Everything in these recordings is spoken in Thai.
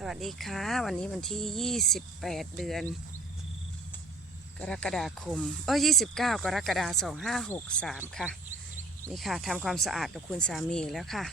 สวัสดีค่ะ วันนี้วันที่ 28 เดือน กรกฎาคมเออ29 กรกฎาคม2563 ค่ะ นี่ค่ะทำความสะอาดกับคุณสามีอีกแล้วค่ะ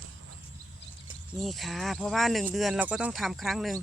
นี่ค่ะ เพราะว่าหนึ่งเดือนเราก็ต้องทำครั้งหนึ่ง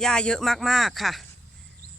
หญ้าเยอะมากๆค่ะ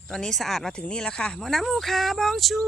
ตอนนี้สะอาดมาถึงนี่แล้วค่ะหมอน้ำมูค่ะบองชู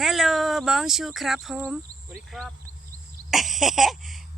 ฮัลโหลบองชูครับผมสวัสดีครับ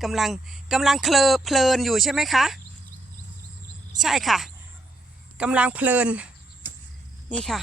กำลังกำลังเคลอเพลินอยู่ใช่ไหมคะ ใช่ค่ะกำลังเพลิน นี่ค่ะ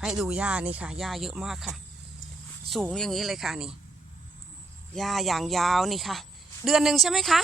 ให้ดูหญ้านี่ค่ะหญ้าเยอะมากค่ะ สูงอย่างนี้เลยค่ะนี่หญ้าอย่างยาวนี่ค่ะ เดือนหนึ่งใช่ไหมคะ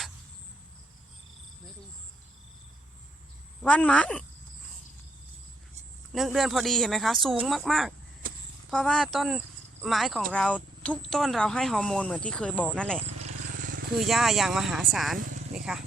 วันมันหนึ่งเดือนพอดีเห็นไหมคะ สูงมากๆ เพราะว่าต้นไม้ของเราทุกต้นเราให้ฮอร์โมนเหมือนที่เคยบอกนั่นแหละ คือหญ้าอย่างมหาศาลนี่ค่ะ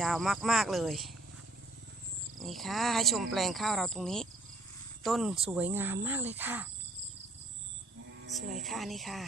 ยาวมากๆเลย นี่ค่ะ ให้ชมแปลงข้าวเราตรงนี้ ต้นสวยงามมากเลยค่ะ สวยค่ะนี่ค่ะ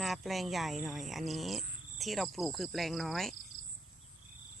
นาแปลงใหญ่หน่อย อันนี้ที่เราปลูกคือแปลงน้อย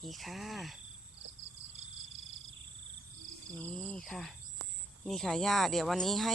นี่ค่ะ นี่ค่ะ นี่ค่ะย่าเดี๋ยววันนี้ให้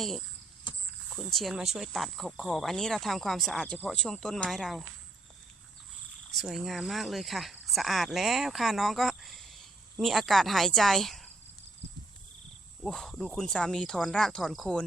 คุณเชียนมาช่วยตัดขอบขอบ อันนี้เราทำความสะอาดเฉพาะช่วงต้นไม้เรา สวยงามมากเลยค่ะ สะอาดแล้วค่ะน้องก็ มีอากาศหายใจ โอ้ดูคุณสามีถอนรากถอนโคน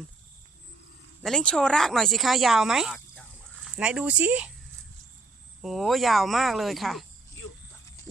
แล้วเล่งโชว์รากหน่อยสิคะยาวไหมปากยาวมาไหนดูสิโอ้ยาวมากเลยค่ะ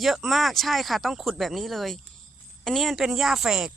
เยอะมากใช่ค่ะ ต้องขุดแบบนี้เลย อันนี้มันเป็นหญ้าแฝก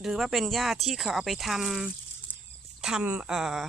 หรือว่าเป็นหญ้าที่เขาเอาไปทำทำเอ่อ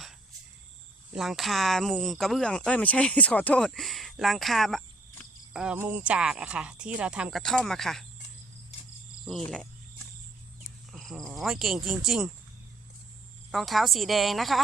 หลังคามุงกระเบื้อง เอ้ยไม่ใช่ ขอโทษหลังคาเอ่อมุงจากอะค่ะ ที่เราทำกระท่อมอะค่ะ นี่แหละโอ้โหเก่งจริง ๆ รองเท้าสีแดงนะคะ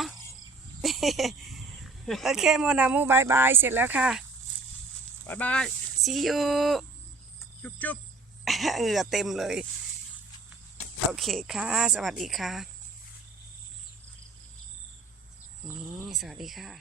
โอเคโมนามูบายบาย เสร็จแล้วค่ะบายบาย see you จุ๊บจุ๊บเหงื่อเต็มเลย โอเคค่ะ สวัสดีค่ะนี่สวัสดีค่ะ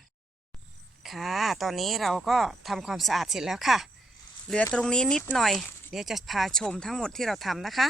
ค่ะ ตอนนี้เราก็ทำความสะอาดเสร็จแล้วค่ะ เหลือตรงนี้นิดหน่อย เดี๋ยวจะพาชมทั้งหมดที่เราทำนะคะ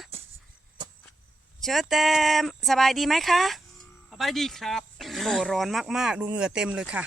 เชิญเต็มสบายดีไหมคะสบายดีครับโหร้อนมากๆ ดูเหงื่อเต็มเลยค่ะ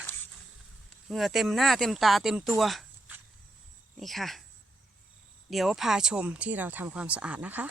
เหงื่อเต็มหน้าเต็มตาเต็มตัว นี่ค่ะ เดี๋ยวพาชมที่เราทำความสะอาดนะคะ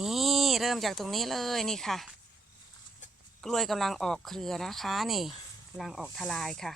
นี่เริ่มจากตรงนี้เลยนี่ค่ะ กล้วยกำลังออกเครือนะคะนี่กำลังออกทลายค่ะ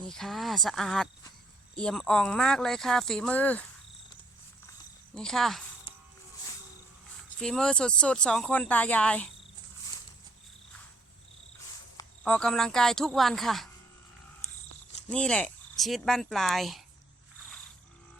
นี่ค่ะสะอาด เอี่ยมอ่องมากเลยค่ะ ฝีมือ นี่ค่ะ ฝีมือสุดๆสองคนตายาย ออกกำลังกายทุกวันค่ะ นี่แหละชีวิตบ้านปลาย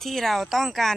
ที่เราต้องการ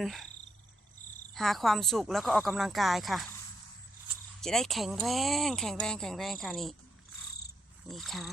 หาความสุขแล้วก็ออกกำลังกายค่ะ จะได้แข็งแรงแข็งแรงแข็งแรงค่ะนี่นี่ค่ะ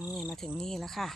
นี่มาถึงนี่แล้วค่ะ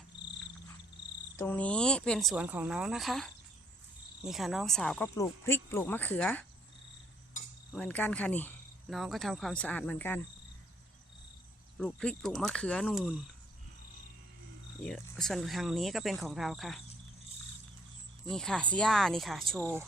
ตรงนี้เป็นสวนของน้องนะคะ นี่ค่ะน้องสาวก็ปลูกพริกปลูกมะเขือ เหมือนกันค่ะนี่ น้องก็ทำความสะอาดเหมือนกัน ปลูกพริกปลูกมะเขือนูนเยอะส่วนทางนี้ก็เป็นของเราค่ะ นี่ค่ะซิย่านี่ค่ะโชว์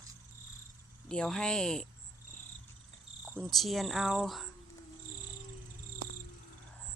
เดี๋ยวให้คุณเชียนเอา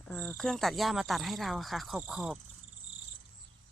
เอเครื่องตัดหญ้ามาตัดให้เราค่ะ ขอบขอบ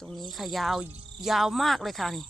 รงนี้ค่ะยาวยาวมากเลยค่ะนี่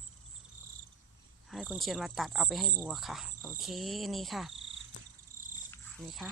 ให้คุณเชียนมาตัดเอาไปให้วัวค่ะ โอเคนี่ค่ะ นี่ค่ะ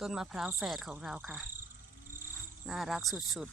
ต้นมะพร้าวแฝดของเราค่ะ น่ารักสุด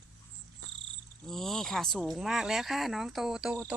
ๆ นี่ค่ะสูงมากแล้วค่ะ น้องโตโตโต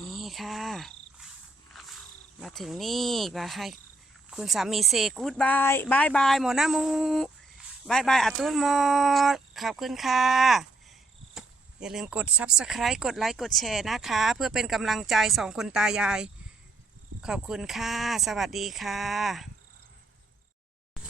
นี่ค่ะ มาถึงนี่มาให้คุณสามีเซกูดบายบายบายหมอนามูบายบายอาตุลหมดขอบคุณค่ะ อย่าลืมกด subscribe กดไลค์กดแชร์นะคะ เพื่อเป็นกำลังใจสองคนตายาย ขอบคุณค่ะ สวัสดีค่ะ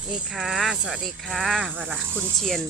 นี่ค่ะ สวัสดีค่ะเวลาคุณเชียน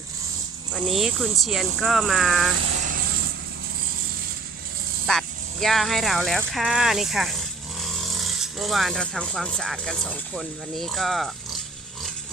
วันนี้คุณเชียนก็มา ตัดหญ้าให้เราแล้วค่ะนี่ค่ะ เมื่อวานเราทำความสะอาดกันสองคน วันนี้ก็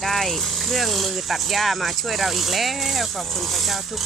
ได้เครื่องมือตัดหญ้ามาช่วยเราอีกแล้ว ขอบคุณพระเจ้าทุก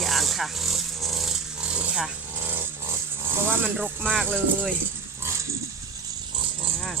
อย่างค่ะ เพราะว่ามันรกมากเลย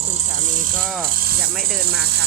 คุณสามีก็ยังไม่เดินมาค่ะ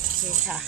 โอเคค่ะ